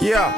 Yeah.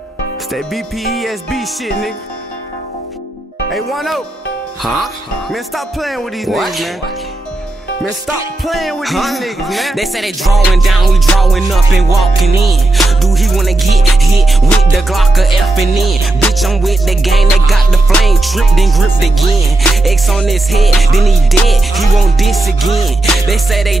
It's that BPESB shit, nigga. Hey, 1 0. Huh? Man, stop playing with these What? niggas, man. Man, stop playing with Huh? these niggas, man. They say they drawing down, we drawing up and walking in. Do he wanna get hit with the Glock or FN? Bitch, I'm with the gang, they got the flame tripped and gripped again. X on his head, then he dead, he won't diss again. They say they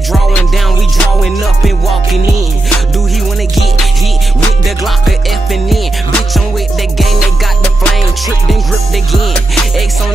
drawing down, we drawing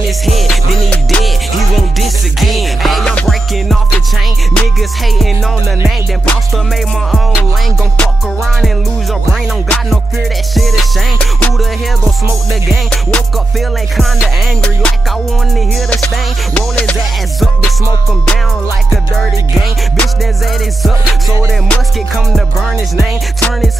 his head, then he dead, he won't diss again. Hey, I'm breaking off the chain, niggas hating on the name. Then Bosta made my own lane, gon' fuck around and lose your brain. Don't got no fear, that shit is shame. Who the hell gon' smoke the gang? Woke up feeling kinda angry, like I wanna hear the stain. Roll his ass up, then smoke him down like a dirty game. Bitch, that Z is up, so that musket come to burn his name. Turn his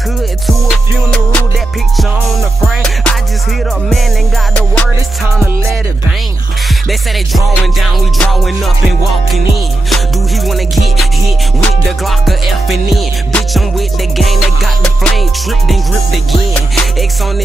hood to a funeral, that picture on the frame. I just hit a man and got the word,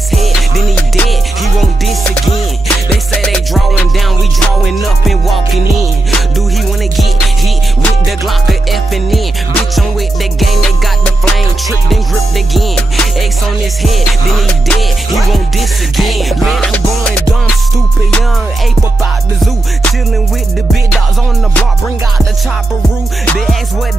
his head, then he dead, he won't diss again. They say they drawing down, we drawing up and walking in. Do he wanna get hit with the Glock or FN? Bitch, I'm with the gang, they got the flame tripped and gripped again. X on his head, then he dead, he won't diss again. Man, I'm going dumb, stupid, young ape up out the zoo. Chillin' with the big dogs on the block, bring out the chopper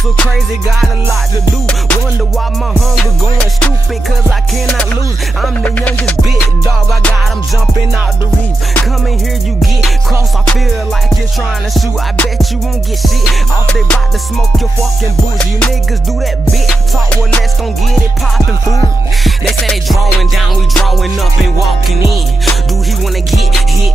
so crazy, got a lot to do. Wonder why my hunger going stupid, cause I cannot lose. I'm the youngest bitch, dog, I got him jumping out the roof. Coming here, you get cross, I feel like you're trying to shoot. I bet you won't get shit off, they bout to smoke your fucking boots. You niggas do that bit, talk, well, let's gon' get it poppin', fool.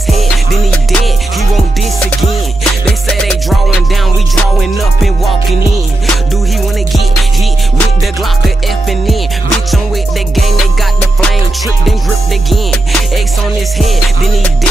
his head, then he dead, he won't this again. They say they drawing down, we drawing up and walking in. Do he wanna get hit with the Glock or F and N? Bitch, I'm with the gang, they got the flame, tripped and gripped again. X on his head, then he dead.